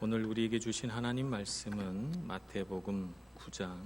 오늘 우리에게 주신 하나님 말씀은 마태복음 9장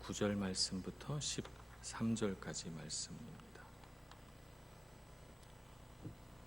9절 말씀부터 13절까지 말씀입니다.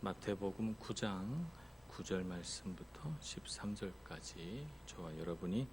마태복음 9장 9절 말씀부터 13절까지 저와 여러분이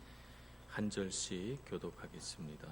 한 절씩 교독하겠습니다.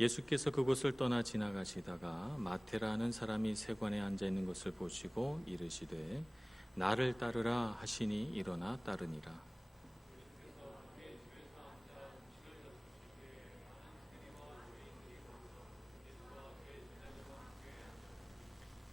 예수께서 그곳을 떠나 지나가시다가 마테라는 사람이 세관에 앉아 있는 것을 보시고 이르시되 나를 따르라 하시니 일어나 따르니라.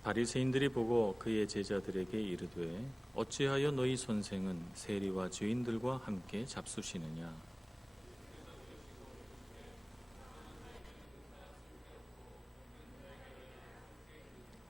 바리새인들이 보고 그의 제자들에게 이르되 어찌하여 너희 선생은 세리와 죄인들과 함께 잡수시느냐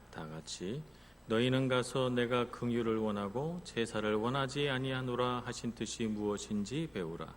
다 같이 너희는 가서 내가 긍휼을 원하고 제사를 원하지 아니하노라 하신 뜻이 무엇인지 배우라.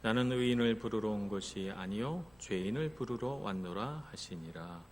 나는 의인을 부르러 온 것이 아니요 죄인을 부르러 왔노라 하시니라.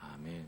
아멘.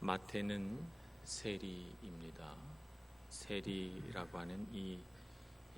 마태는 세리입니다. 세리라고 하는 이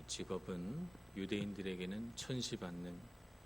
직업은 유대인들에게는 천시받는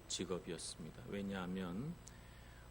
직업이었습니다. 왜냐하면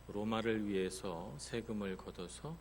로마를 위해서 세금을 걷어서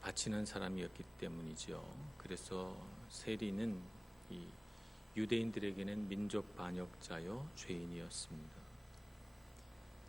바치는 사람이었기 때문이죠. 그래서 세리는 이 유대인들에게는 민족 반역자요 죄인이었습니다.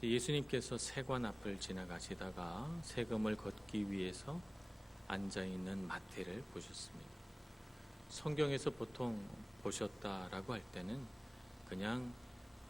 예수님께서 세관 앞을 지나가시다가 세금을 걷기 위해서 앉아 있는 마태를 보셨습니다. 성경에서 보통 보셨다라고 할 때는 그냥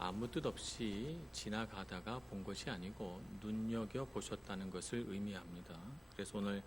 아무 뜻 없이 지나가다가 본 것이 아니고 눈여겨 보셨다는 것을 의미합니다. 그래서 오늘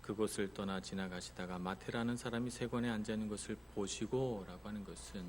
그곳을 떠나 지나가시다가 마테라는 사람이 세관에 앉아 있는 것을 보시고라고 하는 것은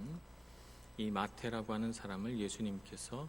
이 마테라고 하는 사람을 예수님께서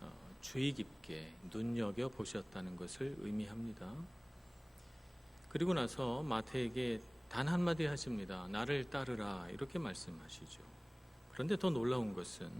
어, 주의 깊게 눈여겨 보셨다는 것을 의미합니다. 그리고 나서 마태에게 단 한마디 하십니다. 나를 따르라 이렇게 말씀하시죠. 그런데 더 놀라운 것은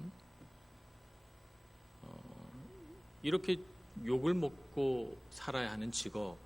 이렇게 욕을 먹고 살아야 하는 직업,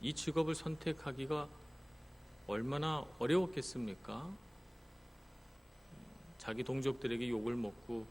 이 직업을 선택하기가 얼마나 어려웠겠습니까? 자기 동족들에게 욕을 먹고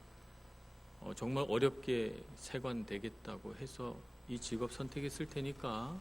어, 정말 어렵게 세관되겠다고 해서 이 직업 선택했을 테니까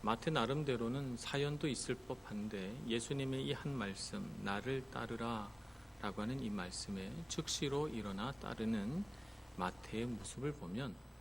마태 나름대로는 사연도 있을 법한데 예수님의 이 한 말씀 나를 따르라 라고 하는 이 말씀에 즉시로 일어나 따르는 마태의 모습을 보면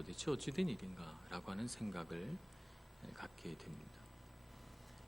도대체 어찌된 일인가 라고 하는 생각을 갖게 됩니다.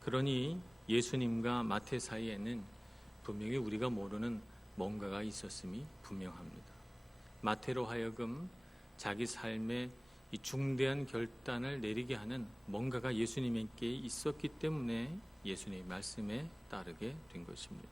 그러니 예수님과 마태 사이에는 분명히 우리가 모르는 뭔가가 있었음이 분명합니다. 마태로 하여금 자기 삶에 이 중대한 결단을 내리게 하는 뭔가가 예수님께 있었기 때문에 예수님의 말씀에 따르게 된 것입니다.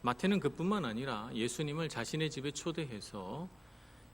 마태는 그뿐만 아니라 예수님을 자신의 집에 초대해서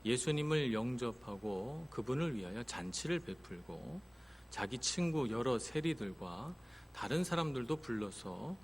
예수님을 영접하고 그분을 위하여 잔치를 베풀고 자기 친구 여러 세리들과 다른 사람들도 불러서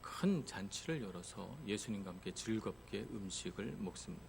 큰 잔치를 열어서 예수님과 함께 즐겁게 음식을 먹습니다.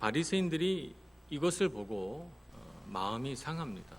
바리새인들이 이것을 보고 어, 마음이 상합니다.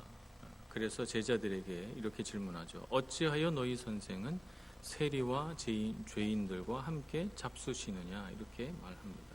그래서 제자들에게 이렇게 질문하죠. 어찌하여 너희 선생은 세리와 죄인들과 함께 잡수시느냐 이렇게 말합니다.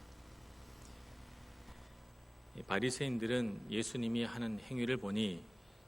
바리새인들은 예수님이 하는 행위를 보니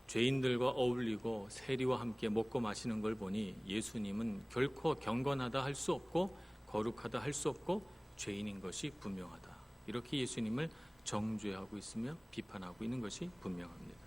죄인들과 어울리고 세리와 함께 먹고 마시는 걸 보니 예수님은 결코 경건하다 할 수 없고 거룩하다 할 수 없고 죄인인 것이 분명하다. 이렇게 예수님을 정죄하고 있으며 비판하고 있는 것이 분명합니다.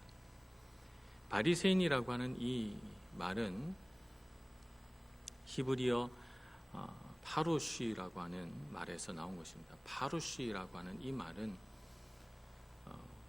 바리새인이라고 하는 이 말은 히브리어 어, 파루시라고 하는 말에서 나온 것입니다. 파루시라고 하는 이 말은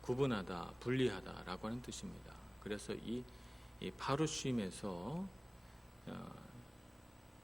구분하다, 분리하다라고 하는 뜻입니다. 그래서 이, 이 파루쉼에서 어,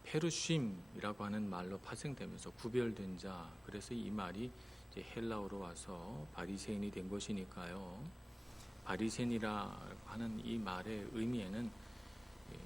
페루쉼이라고 하는 말로 파생되면서 구별된 자. 그래서 이 말이 헬라어로 와서 바리새인이 된 것이니까요. 바리새인이라 하는 이 말의 의미에는 예,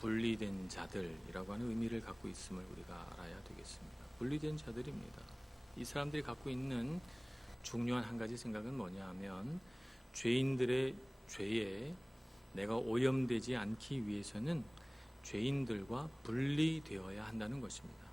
분리된 자들이라고 하는 의미를 갖고 있음을 우리가 알아야 되겠습니다. 분리된 자들입니다. 이 사람들이 갖고 있는 중요한 한 가지 생각은 뭐냐 하면 죄인들의 죄에 내가 오염되지 않기 위해서는 죄인들과 분리되어야 한다는 것입니다.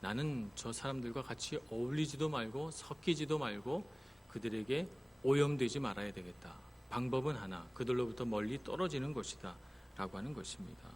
나는 저 사람들과 같이 어울리지도 말고 섞이지도 말고 그들에게 오염되지 말아야 되겠다. 방법은 하나, 그들로부터 멀리 떨어지는 것이다. 라고 하는 것입니다.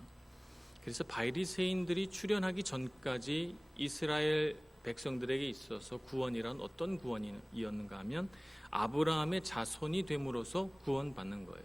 그래서 바리새인들이 출현하기 전까지 이스라엘 백성들에게 있어서 구원이란 어떤 구원이었는가 하면 아브라함의 자손이 됨으로써 구원받는 거예요.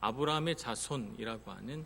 아브라함의 자손이라고 하는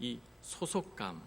이 소속감,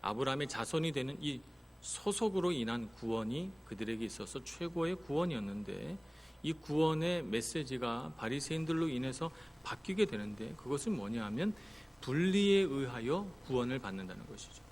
아브라함의 자손이 되는 이 소속으로 인한 구원이 그들에게 있어서 최고의 구원이었는데 이 구원의 메시지가 바리새인들로 인해서 바뀌게 되는데 그것은 뭐냐 하면 분리에 의하여 구원을 받는다는 것이죠.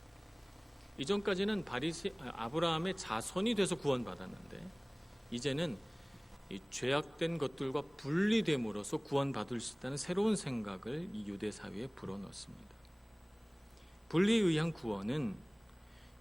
이전까지는 바리새 아브라함의 자손이 돼서 구원받았는데 이제는 이 죄악된 것들과 분리됨으로써 구원받을 수 있다는 새로운 생각을 이 유대 사회에 불어넣습니다. 분리에 의한 구원은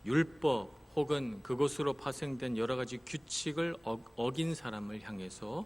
율법 혹은 그것으로 파생된 여러 가지 규칙을 어- 어긴 사람을 향해서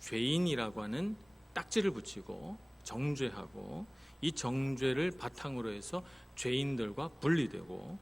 죄인이라고 하는 딱지를 붙이고 정죄하고 이 정죄를 바탕으로 해서 죄인들과 분리되고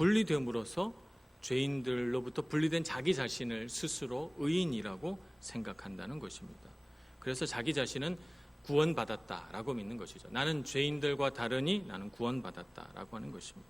분리됨으로써 죄인들로부터 분리된 자기 자신을 스스로 의인이라고 생각한다는 것입니다. 그래서 자기 자신은 구원받았다라고 믿는 것이죠. 나는 죄인들과 다르니 나는 구원받았다라고 하는 것입니다.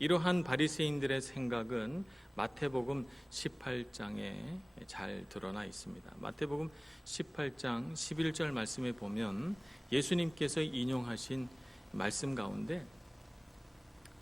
이러한 바리새인들의 생각은 마태복음 18장에 잘 드러나 있습니다. 마태복음 18장 11절 말씀에 보면 예수님께서 인용하신 말씀 가운데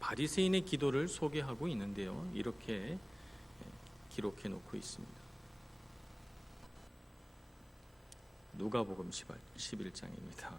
바리새인의 기도를 소개하고 있는데요. 이렇게 기록해 놓고 있습니다. 누가복음 11장입니다.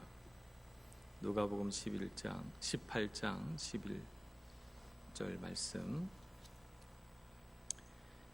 누가복음 11장 18장 11절 말씀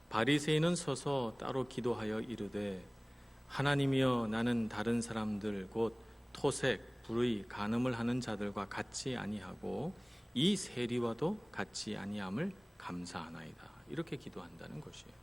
바리새인은 서서 따로 기도하여 이르되 하나님이여 나는 다른 사람들 곧 토색 불의 간음을 하는 자들과 같이 아니하고 이 세리와도 같이 아니함을 감사하나이다. 이렇게 기도한다는 것이에요.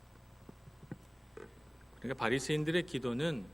그러니까 바리새인들의 기도는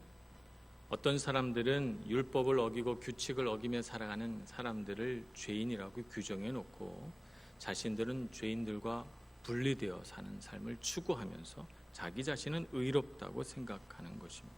어떤 사람들은 율법을 어기고 규칙을 어기며 살아가는 사람들을 죄인이라고 규정해 놓고 자신들은 죄인들과 분리되어 사는 삶을 추구하면서 자기 자신은 의롭다고 생각하는 것입니다.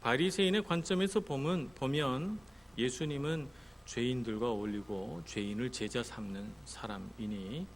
바리새인의 관점에서 보면 예수님은 죄인들과 어울리고 죄인을 제자 삼는 사람이니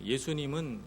예수님은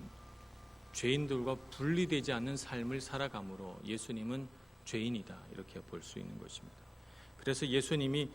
죄인들과 분리되지 않는 삶을 살아감으로 예수님은 죄인이다 이렇게 볼 수 있는 것입니다. 그래서 예수님이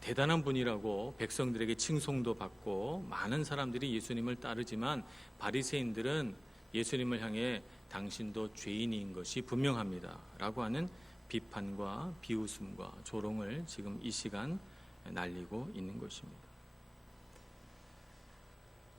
대단한 분이라고 백성들에게 칭송도 받고 많은 사람들이 예수님을 따르지만 바리새인들은 예수님을 향해 당신도 죄인인 것이 분명합니다라고 하는 비판과 비웃음과 조롱을 지금 이 시간 날리고 있는 것입니다.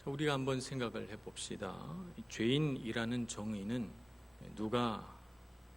자, 우리가 한번 생각을 해봅시다. 죄인이라는 정의는 누가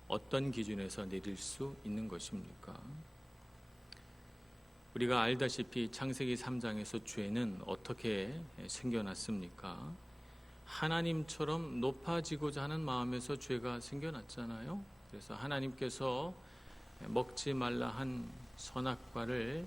어떤 기준에서 내릴 수 있는 것입니까? 우리가 알다시피 창세기 3장에서 죄는 어떻게 생겨났습니까? 하나님처럼 높아지고자 하는 마음에서 죄가 생겨났잖아요. 그래서 하나님께서 먹지 말라 한 선악과를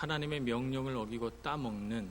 하나님의 명령을 어기고 따먹는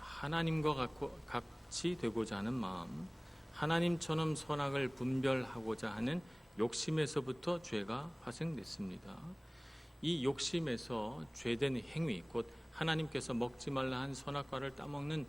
하나님과 같이 되고자 하는 마음, 하나님처럼 선악을 분별하고자 하는 욕심에서부터 죄가 파생됐습니다. 이 욕심에서 죄된 행위, 곧 하나님께서 먹지 말라 한 선악과를 따먹는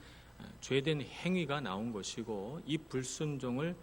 죄된 행위가 나온 것이고 이 불순종을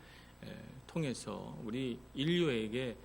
에, 통해서 우리 인류에게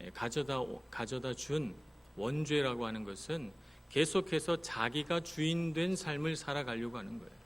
에, 가져다 가져다 준 원죄라고 하는 것은 계속해서 자기가 주인 된 삶을 살아가려고 하는 거예요.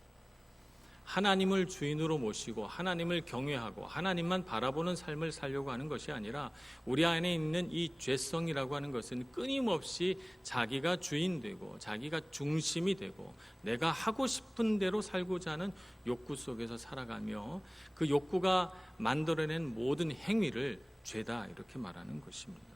하나님을 주인으로 모시고 하나님을 경외하고 하나님만 바라보는 삶을 살려고 하는 것이 아니라 우리 안에 있는 이 죄성이라고 하는 것은 끊임없이 자기가 주인 되고 자기가 중심이 되고 내가 하고 싶은 대로 살고자 하는 욕구 속에서 살아가며 그 욕구가 만들어낸 모든 행위를 죄다 이렇게 말하는 것입니다.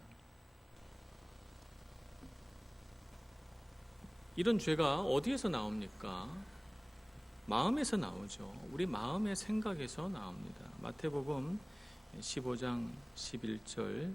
이런 죄가 어디에서 나옵니까? 마음에서 나오죠. 우리 마음의 생각에서 나옵니다. 마태복음 15장 11절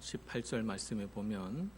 18절 말씀에 보면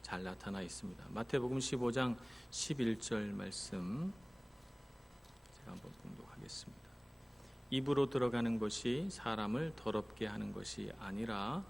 잘 나타나 있습니다. 마태복음 15장 11절 말씀 제가 한번 공독하겠습니다. 입으로 들어가는 것이 사람을 더럽게 하는 것이 아니라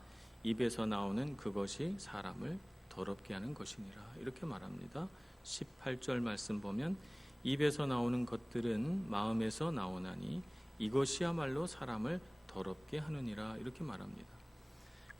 입에서 나오는 그것이 사람을 더럽게 하는 것이니라 이렇게 말합니다. 18절 말씀 보면 입에서 나오는 것들은 마음에서 나오나니 이것이야말로 사람을 더럽게 하느니라 이렇게 말합니다.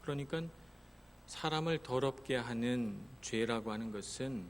그러니까 사람을 더럽게 하는 죄라고 하는 것은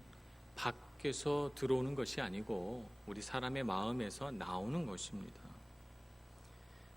밖에서 들어오는 것이 아니고 우리 사람의 마음에서 나오는 것입니다.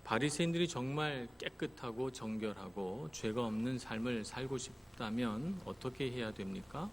바리새인들이 정말 깨끗하고 정결하고 죄가 없는 삶을 살고 싶다면 어떻게 해야 됩니까?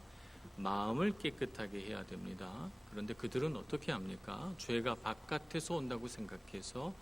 마음을 깨끗하게 해야 됩니다. 그런데 그들은 어떻게 합니까? 죄가 바깥에서 온다고 생각해서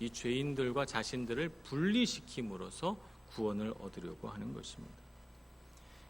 이 죄인들과 자신들을 분리시킴으로써 구원을 얻으려고 하는 것입니다.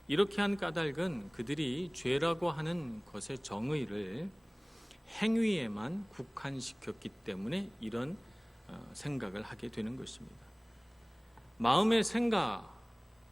이렇게 한 까닭은 그들이 죄라고 하는 것의 정의를 행위에만 국한시켰기 때문에 이런 어, 생각을 하게 되는 것입니다. 마음의 생각,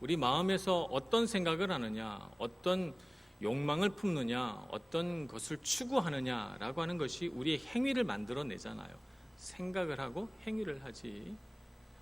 우리 마음에서 어떤 생각을 하느냐, 어떤 욕망을 품느냐, 어떤 것을 추구하느냐라고 하는 것이 우리의 행위를 만들어내잖아요. 생각을 하고 행위를 하지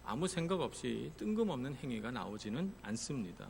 아무 생각 없이 뜬금없는 행위가 나오지는 않습니다.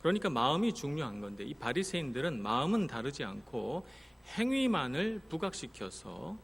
그러니까 마음이 중요한 건데 이 바리새인들은 마음은 다르지 않고 행위만을 부각시켜서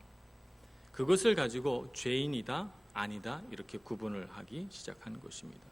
그것을 가지고 죄인이다 아니다 이렇게 구분을 하기 시작하는 것입니다.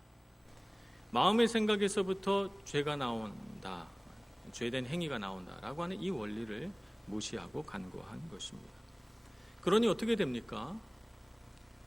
마음의 생각에서부터 죄가 나온다. 죄된 행위가 나온다라고 하는 이 원리를 무시하고 간구한 것입니다. 그러니 어떻게 됩니까?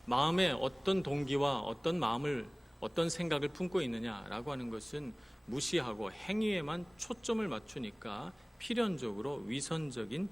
마음에 어떤 동기와 어떤 마음을 어떤 생각을 품고 있느냐라고 하는 것은 무시하고 행위에만 초점을 맞추니까 필연적으로 위선적인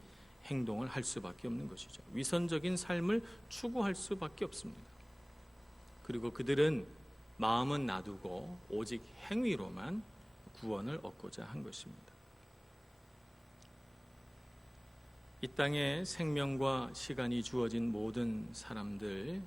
행동을 할 수밖에 없는 것이죠. 위선적인 삶을 추구할 수밖에 없습니다. 그리고 그들은 마음은 놔두고 오직 행위로만 구원을 얻고자 한 것입니다. 이 땅에 생명과 시간이 주어진 모든 사람들,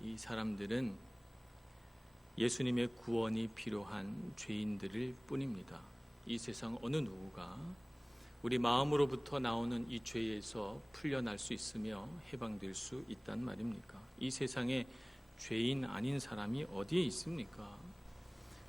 이 사람들은 예수님의 구원이 필요한 죄인들일 뿐입니다. 이 세상 어느 누구가 우리 마음으로부터 나오는 이 죄에서 풀려날 수 있으며 해방될 수 있단 말입니까? 이 세상에 죄인 아닌 사람이 어디에 있습니까?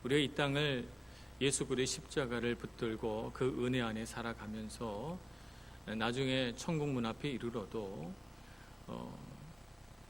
우리가 이 땅을 예수 그리스도의 십자가를 붙들고 그 은혜 안에 살아가면서 나중에 천국 문 앞에 이르러도 어,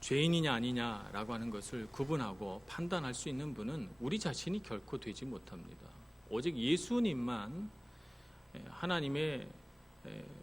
죄인이냐 아니냐라고 하는 것을 구분하고 판단할 수 있는 분은 우리 자신이 결코 되지 못합니다. 오직 예수님만 하나님의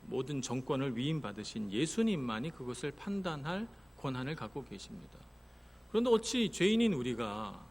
모든 정권을 위임받으신 예수님만이 그것을 판단할 권한을 갖고 계십니다. 그런데 어찌 죄인인 우리가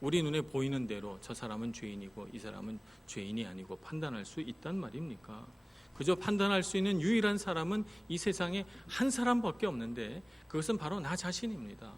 우리 눈에 보이는 대로 저 사람은 죄인이고 이 사람은 죄인이 아니고 판단할 수 있단 말입니까? 그저 판단할 수 있는 유일한 사람은 이 세상에 한 사람밖에 없는데 그것은 바로 나 자신입니다.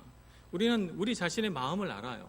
우리는 우리 자신의 마음을 알아요.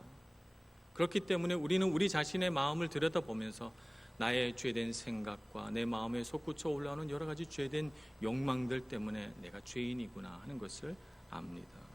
그렇기 때문에 우리는 우리 자신의 마음을 들여다보면서 나의 죄된 생각과 내 마음에 솟구쳐 올라오는 여러 가지 죄된 욕망들 때문에 내가 죄인이구나 하는 것을 압니다.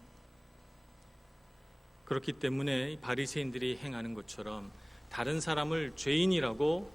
그렇기 때문에 바리새인들이 행하는 것처럼 다른 사람을 죄인이라고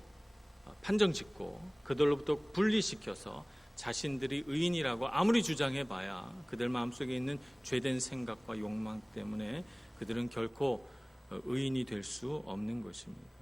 판정짓고 그들로부터 분리시켜서 자신들이 의인이라고 아무리 주장해봐야 그들 마음속에 있는 죄된 생각과 욕망 때문에 그들은 결코 의인이 될 수 없는 것입니다.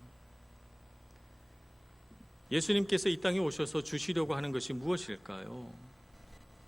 예수님께서 이 땅에 오셔서 주시려고 하는 것이 무엇일까요?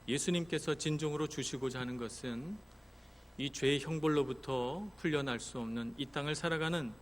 예수님께서 진정으로 주시고자 하는 것은 이 죄의 형벌로부터 풀려날 수 없는 이 땅을 살아가는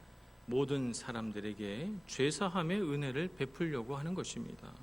모든 사람들에게 죄사함의 은혜를 베풀려고 하는 것입니다.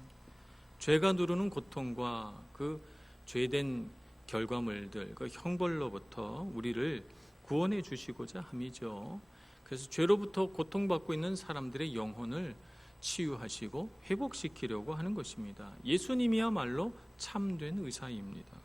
죄가 누르는 고통과 그 죄된 결과물들, 그 형벌로부터 우리를 구원해 주시고자 함이죠. 그래서 죄로부터 고통받고 있는 사람들의 영혼을 치유하시고 회복시키려고 하는 것입니다. 예수님이야말로 참된 의사입니다.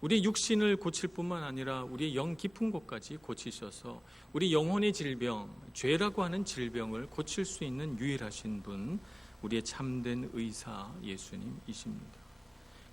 우리 육신을 고칠 뿐만 아니라 우리의 영 깊은 곳까지 고치셔서 우리 영혼의 질병, 죄라고 하는 질병을 고칠 수 있는 유일하신 분, 우리의 참된 의사 예수님이십니다.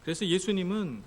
그래서 예수님은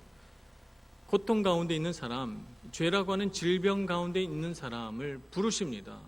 고통 가운데 있는 사람, 죄라고 하는 질병 가운데 있는 사람을 부르십니다.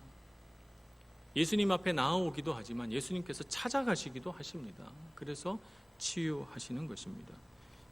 예수님 앞에 나아오기도 하지만 예수님께서 찾아가시기도 하십니다. 그래서 치유하시는 것입니다.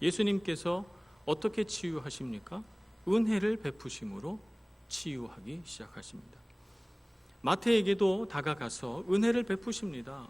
예수님께서 어떻게 치유하십니까? 은혜를 베푸심으로 치유하기 시작하십니다. 마태에게도 다가가서 은혜를 베푸십니다.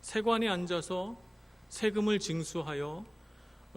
세관에 앉아서 세금을 징수하여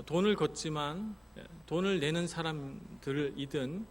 돈을 걷지만 돈을 내는 사람들이든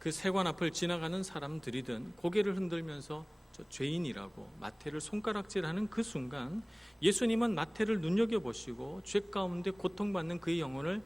그 세관 앞을 지나가는 사람들이든 고개를 흔들면서 저 죄인이라고 마태를 손가락질하는 그 순간 예수님은 마태를 눈여겨 보시고 죄 가운데 고통받는 그의 영혼을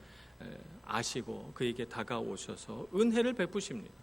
아시고 그에게 다가오셔서 은혜를 베푸십니다.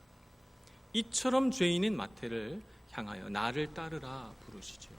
이처럼 죄인인 마태를 향하여 나를 따르라 부르시죠.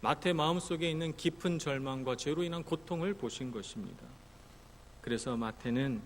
마태 마음속에 있는 깊은 절망과 죄로 인한 고통을 보신 것입니다. 그래서 마태는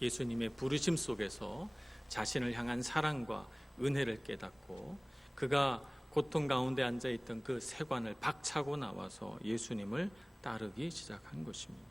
예수님의 부르심 속에서 자신을 향한 사랑과 은혜를 깨닫고 그가 고통 가운데 앉아 있던 그 세관을 박차고 나와서 예수님을 따르기 시작한 것입니다.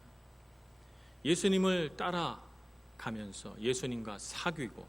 예수님을 따라가면서 예수님과 사귀고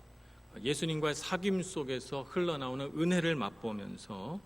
예수님과의 사귐 속에서 흘러나오는 은혜를 맛보면서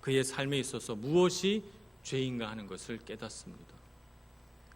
그의 삶에 있어서 무엇이 죄인가 하는 것을 깨닫습니다.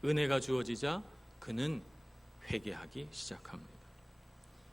은혜가 주어지자 그는 회개하기 시작합니다.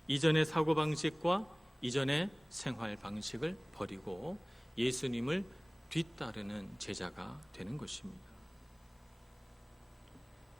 이전의 사고방식과 이전의 생활 방식을 버리고 예수님을 뒤따르는 제자가 되는 것입니다.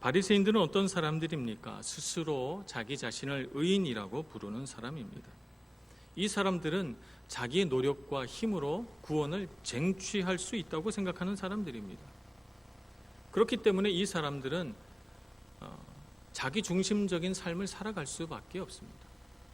바리새인들은 어떤 사람들입니까? 스스로 자기 자신을 의인이라고 부르는 사람입니다. 이 사람들은 자기의 노력과 힘으로 구원을 쟁취할 수 있다고 생각하는 사람들입니다. 그렇기 때문에 이 사람들은 어, 자기 중심적인 삶을 살아갈 수밖에 없습니다.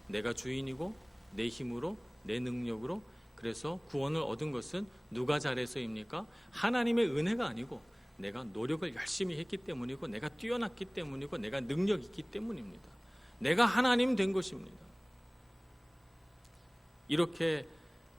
내가 주인이고 내 힘으로 내 능력으로 그래서 구원을 얻은 것은 누가 잘해서입니까? 하나님의 은혜가 아니고 내가 노력을 열심히 했기 때문이고 내가 뛰어났기 때문이고 내가 능력 있기 때문입니다. 내가 하나님 된 것입니다. 이렇게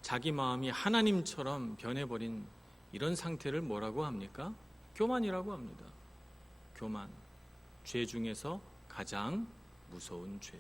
자기 마음이 하나님처럼 변해버린 이런 상태를 뭐라고 합니까? 교만이라고 합니다. 교만. 죄 중에서 가장 무서운 죄.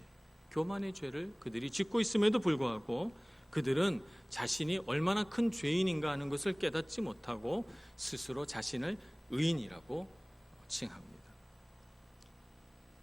교만의 죄를 그들이 짓고 있음에도 불구하고 그들은 자신이 얼마나 큰 죄인인가 하는 것을 깨닫지 못하고 스스로 자신을 의인이라고 칭합니다.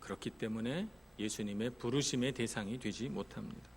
그렇기 때문에 예수님의 부르심의 대상이 되지 못합니다.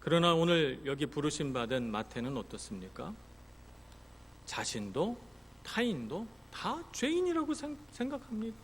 그러나 오늘 여기 부르심 받은 마태는 어떻습니까? 자신도 타인도 다 죄인이라고 생각합니다.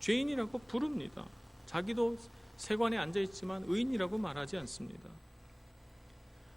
죄인이라고 부릅니다. 자기도 세관에 앉아 있지만 의인이라고 말하지 않습니다.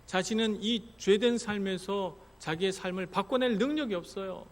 자신은 이 죄된 삶에서 자기의 삶을 바꿔낼 능력이 없어요.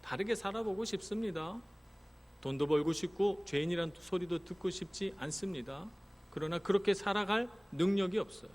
다르게 살아보고 싶습니다. 돈도 벌고 싶고 죄인이란 소리도 듣고 싶지 않습니다. 그러나 그렇게 살아갈 능력이 없어요.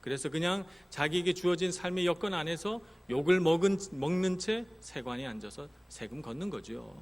그래서 그냥 자기에게 주어진 삶의 여건 안에서 욕을 먹은, 먹는 채 세관에 앉아서 세금 걷는 거죠.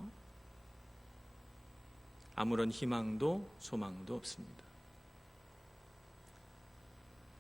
아무런 희망도 소망도 없습니다.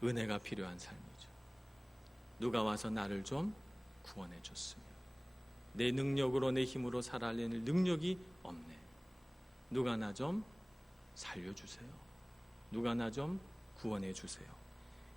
은혜가 필요한 삶이죠. 누가 와서 나를 좀 구원해 줬으면. 내 능력으로 내 힘으로 살아낼 능력이 없네. 누가 나 좀 살려주세요. 누가 나 좀 구원해 주세요.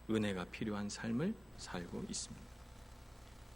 은혜가 필요한 삶을 살고 있습니다.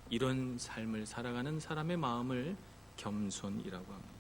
이런 삶을 살아가는 사람의 마음을 겸손이라고 합니다.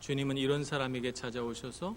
주님은 이런 사람에게 찾아오셔서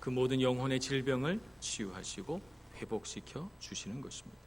그 모든 영혼의 질병을 치유하시고 회복시켜 주시는 것입니다.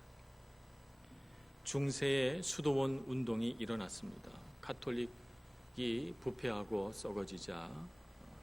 중세에 수도원 운동이 일어났습니다. 카톨릭이 부패하고 썩어지자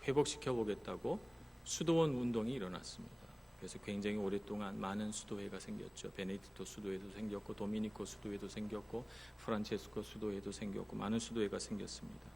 회복시켜 보겠다고 수도원 운동이 일어났습니다. 그래서 굉장히 오랫동안 많은 수도회가 생겼죠. 베네딕토 수도회도 생겼고 도미니코 수도회도 생겼고 프란체스코 수도회도 생겼고 많은 수도회가 생겼습니다.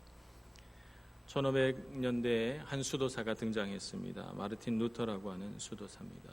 1500년대에 한 수도사가 등장했습니다. 마르틴 루터라고 하는 수도사입니다.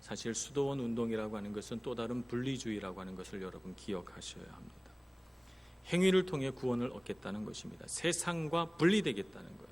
사실 수도원 운동이라고 하는 것은 또 다른 분리주의라고 하는 것을 여러분 기억하셔야 합니다. 행위를 통해 구원을 얻겠다는 것입니다. 세상과 분리되겠다는 거예요.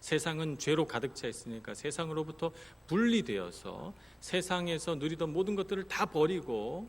세상은 죄로 가득 차 있으니까 세상으로부터 분리되어서 세상에서 누리던 모든 것들을 다 버리고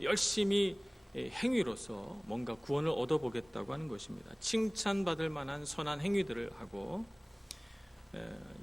열심히 행위로서 뭔가 구원을 얻어보겠다고 하는 것입니다. 칭찬받을 만한 선한 행위들을 하고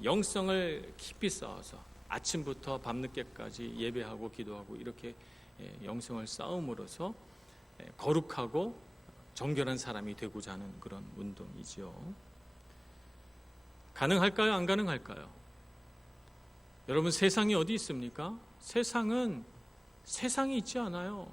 영성을 깊이 쌓아서 아침부터 밤늦게까지 예배하고 기도하고 이렇게 예, 영성을 쌓음으로써 예, 거룩하고 정결한 사람이 되고자 하는 그런 운동이지요. 가능할까요? 안 가능할까요? 여러분 세상이 어디 있습니까? 세상은 세상이 있지 않아요.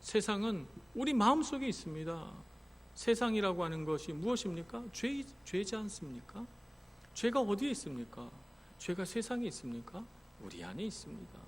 세상은 우리 마음 속에 있습니다. 세상이라고 하는 것이 무엇입니까? 죄, 죄지 않습니까? 죄가 어디에 있습니까? 죄가 세상에 있습니까? 우리 안에 있습니다.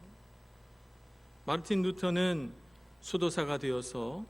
마르틴 루터는 수도사가 되어서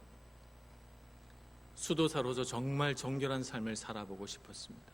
수도사로서 정말 정결한 삶을 살아보고 싶었습니다.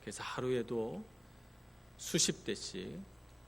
그래서 하루에도 수십 대씩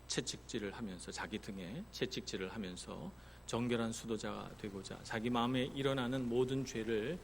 채찍질을 하면서 자기 등에 채찍질을 하면서 정결한 수도자가 되고자 자기 마음에 일어나는 모든 죄를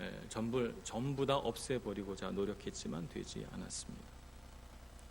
에, 전부 전부 다 없애버리고자 노력했지만 되지 않았습니다.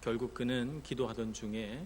결국 그는 기도하던 중에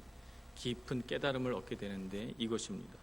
깊은 깨달음을 얻게 되는데 이것입니다.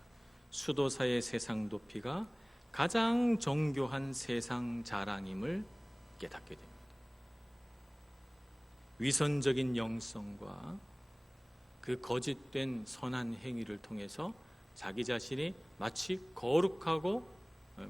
수도사의 세상 도피가 가장 정교한 세상 자랑임을 깨닫게 됩니다. 위선적인 영성과 그 거짓된 선한 행위를 통해서 자기 자신이 마치 거룩하고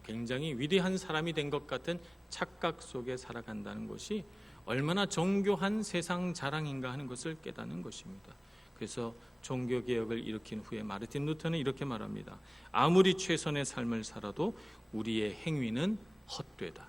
굉장히 위대한 사람이 된 것 같은 착각 속에 살아간다는 것이 얼마나 정교한 세상 자랑인가 하는 것을 깨닫는 것입니다. 그래서 종교 개혁을 일으킨 후에 마르틴 루터는 이렇게 말합니다. 아무리 최선의 삶을 살아도 우리의 행위는 헛되다.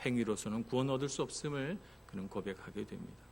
행위로서는 구원 얻을 수 없음을 그는 고백하게 됩니다.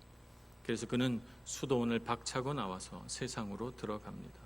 그래서 그는 수도원을 박차고 나와서 세상으로 들어갑니다.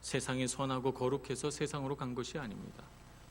세상이 선하고 거룩해서 세상으로 간 것이 아닙니다.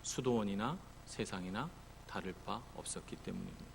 수도원이나 세상이나 다를 바 없었기 때문입니다.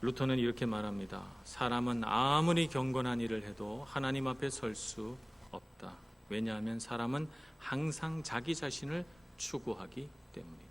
루터는 이렇게 말합니다. 사람은 아무리 경건한 일을 해도 하나님 앞에 설 수 없다. 왜냐하면 사람은 항상 자기 자신을 추구하기 때문이다.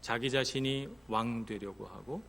자기 자신이 왕 되려고 하고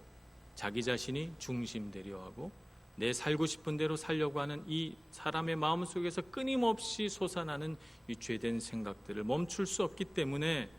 자기 자신이 중심 되려 하고 내 살고 싶은 대로 살려고 하는 이 사람의 마음 속에서 끊임없이 솟아나는 이 죄된 생각들을 멈출 수 없기 때문에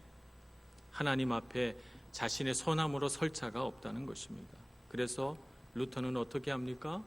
하나님 앞에 자신의 선함으로 설 자가 없다는 것입니다. 그래서 루터는 어떻게 합니까?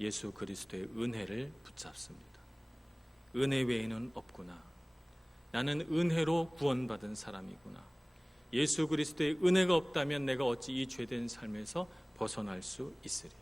예수 그리스도의 은혜를 붙잡습니다. 은혜 외에는 없구나. 나는 은혜로 구원받은 사람이구나. 예수 그리스도의 은혜가 없다면 내가 어찌 이 죄된 삶에서 벗어날 수 있으랴.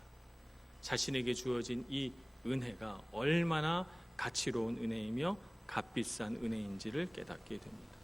자신에게 주어진 이 은혜가 얼마나 가치로운 은혜이며 값비싼 은혜인지를 깨닫게 됩니다.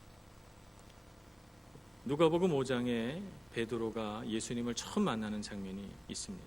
누가복음 5장에 베드로가 예수님을 처음 만나는 장면이 있습니다.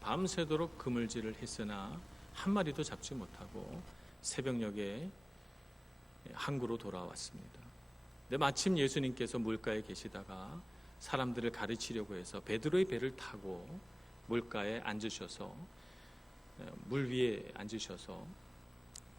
밤새도록 그물질을 했으나 한 마리도 잡지 못하고 새벽녘에 항구로 돌아왔습니다. 근데 마침 예수님께서 물가에 계시다가 사람들을 가르치려고 해서 베드로의 배를 타고 물가에 앉으셔서 물 위에 앉으셔서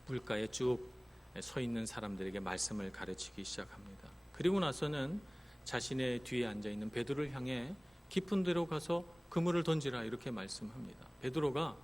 물가에 쭉 서 있는 사람들에게 말씀을 가르치기 시작합니다. 그리고 나서는 자신의 뒤에 앉아 있는 베드로를 향해 깊은 데로 가서 그물을 던지라 이렇게 말씀합니다. 베드로가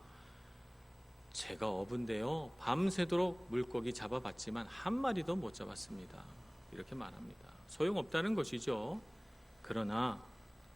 제가 어분데요 밤새도록 물고기 잡아봤지만 한 마리도 못 잡았습니다. 이렇게 말합니다. 소용없다는 것이죠. 그러나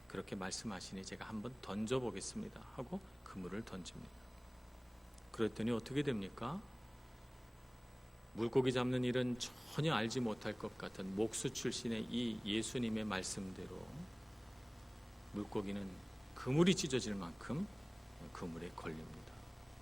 그렇게 말씀하시니 제가 한번 던져보겠습니다. 하고 그물을 던집니다. 그랬더니 어떻게 됩니까? 물고기 잡는 일은 전혀 알지 못할 것 같은 목수 출신의 이 예수님의 말씀대로 물고기는 그물이 찢어질 만큼 그물에 걸립니다.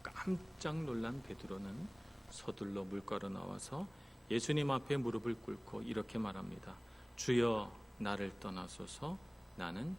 깜짝 놀란 베드로는 서둘러 물가로 나와서 예수님 앞에 무릎을 꿇고 이렇게 말합니다. 주여 나를 떠나소서 나는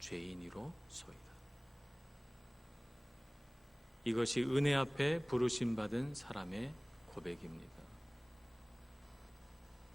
죄인이로 소이다. 이것이 은혜 앞에 부르심 받은 사람의 고백입니다.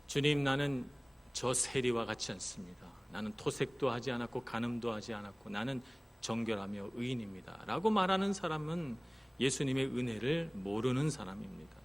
주님 나는 저 세리와 같지 않습니다. 나는 토색도 하지 않았고 간음도 하지 않았고 나는 정결하며 의인입니다. 라고 말하는 사람은 예수님의 은혜를 모르는 사람입니다.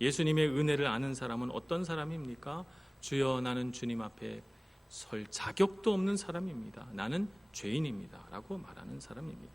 예수님의 은혜를 아는 사람은 어떤 사람입니까? 주여 나는 주님 앞에 설 자격도 없는 사람입니다. 나는 죄인입니다. 라고 말하는 사람입니다.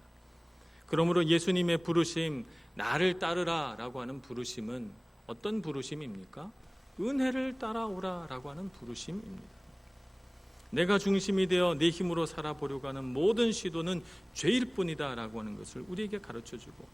그러므로 예수님의 부르심, 나를 따르라 라고 하는 부르심은 어떤 부르심입니까? 은혜를 따라오라 라고 하는 부르심입니다. 내가 중심이 되어 내 힘으로 살아보려고 하는 모든 시도는 죄일 뿐이다 라고 하는 것을 우리에게 가르쳐 주고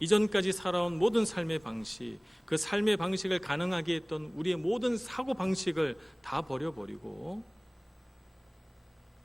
이전까지 살아온 모든 삶의 방식, 그 삶의 방식을 가능하게 했던 우리의 모든 사고 방식을 다 버려버리고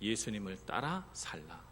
예수님을 따라 살라.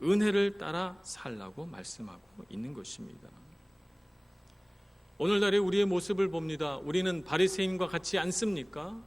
은혜를 따라 살라고 말씀하고 있는 것입니다. 오늘날의 우리의 모습을 봅니다. 우리는 바리새인과 같지 않습니까?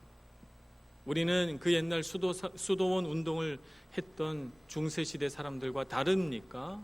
우리는 그 옛날 수도, 수도원 운동을 했던 중세 시대 사람들과 다릅니까?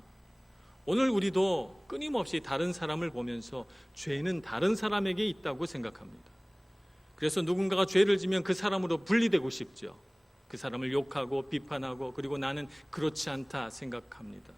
오늘 우리도 끊임없이 다른 사람을 보면서 죄는 다른 사람에게 있다고 생각합니다. 그래서 누군가가 죄를 지면 그 사람으로 분리되고 싶죠. 그 사람을 욕하고 비판하고 그리고 나는 그렇지 않다 생각합니다.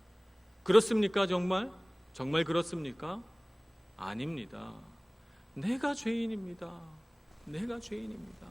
그렇습니까, 정말? 정말 그렇습니까? 아닙니다. 내가 죄인입니다. 내가 죄인입니다.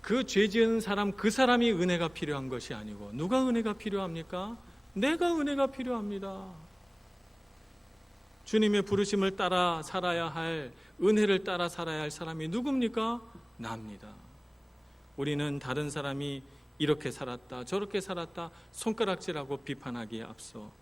그 죄 지은 사람, 그 사람이 은혜가 필요한 것이 아니고, 누가 은혜가 필요합니까? 내가 은혜가 필요합니다. 주님의 부르심을 따라 살아야 할, 은혜를 따라 살아야 할 사람이 누굽니까? 납니다. 우리는 다른 사람이 이렇게 살았다, 저렇게 살았다, 손가락질하고 비판하기에 앞서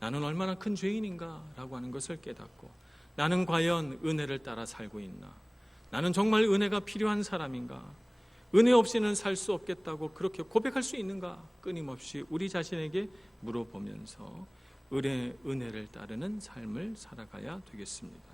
나는 얼마나 큰 죄인인가 라고 하는 것을 깨닫고 나는 과연 은혜를 따라 살고 있나? 나는 정말 은혜가 필요한 사람인가? 은혜 없이는 살 수 없겠다고 그렇게 고백할 수 있는가? 끊임없이 우리 자신에게 물어보면서 은혜, 은혜를 따르는 삶을 살아가야 되겠습니다.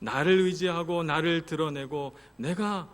나를 의지하고 나를 드러내고 내가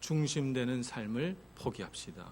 중심되는 삶을 포기합시다.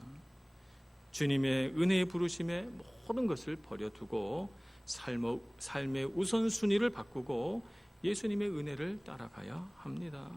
주님의 은혜의 부르심에 모든 것을 버려두고 삶의, 우선순위를 바꾸고 예수님의 은혜를 따라가야 합니다.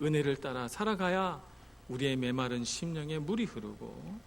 은혜를 따라 살아가야 우리의 메마른 심령에 물이 흐르고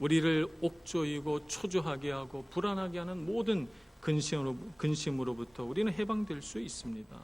우리를 옥조이고 초조하게 하고 불안하게 하는 모든 근심으로, 근심으로부터 우리는 해방될 수 있습니다.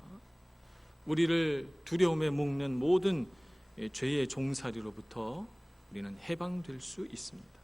우리를 두려움에 묶는 모든 죄의 종살이로부터 우리는 해방될 수 있습니다.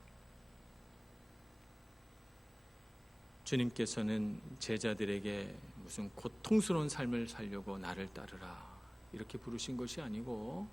주님께서는 제자들에게 무슨 고통스러운 삶을 살려고 나를 따르라 이렇게 부르신 것이 아니고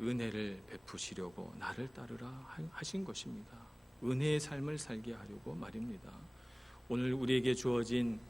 은혜를 베푸시려고 나를 따르라 하신 것입니다. 은혜의 삶을 살게 하려고 말입니다. 오늘 우리에게 주어진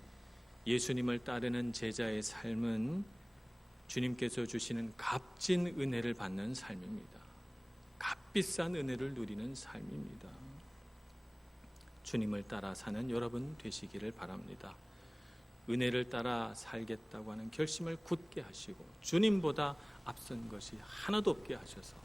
예수님을 따르는 제자의 삶은 주님께서 주시는 값진 은혜를 받는 삶입니다. 값비싼 은혜를 누리는 삶입니다. 주님을 따라 사는 여러분 되시기를 바랍니다. 은혜를 따라 살겠다고 하는 결심을 굳게 하시고 주님보다 앞선 것이 하나도 없게 하셔서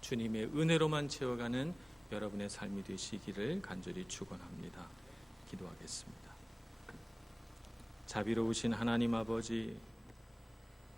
주님의 은혜로만 채워가는 여러분의 삶이 되시기를 간절히 축원합니다. 기도하겠습니다. 자비로우신 하나님 아버지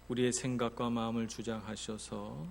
우리의 생각과 마음을 주장하셔서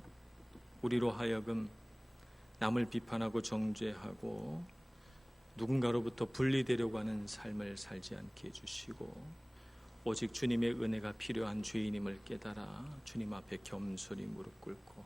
우리로 하여금 남을 비판하고 정죄하고 누군가로부터 분리되려고 하는 삶을 살지 않게 해주시고 오직 주님의 은혜가 필요한 죄인임을 깨달아 주님 앞에 겸손히 무릎 꿇고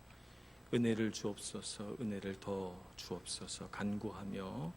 은혜를 주옵소서 은혜를 더 주옵소서 간구하며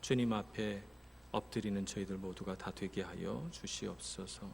주님 앞에 엎드리는 저희들 모두가 다 되게 하여 주시옵소서.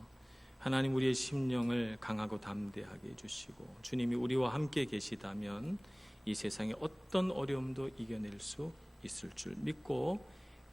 하나님 우리의 심령을 강하고 담대하게 해주시고 주님이 우리와 함께 계시다면 이 세상에 어떤 어려움도 이겨낼 수 있을 줄 믿고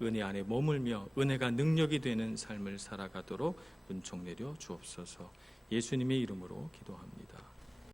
은혜 안에 머물며 은혜가 능력이 되는 삶을 살아가도록 은총 내려 주옵소서. 예수님의 이름으로 기도합니다.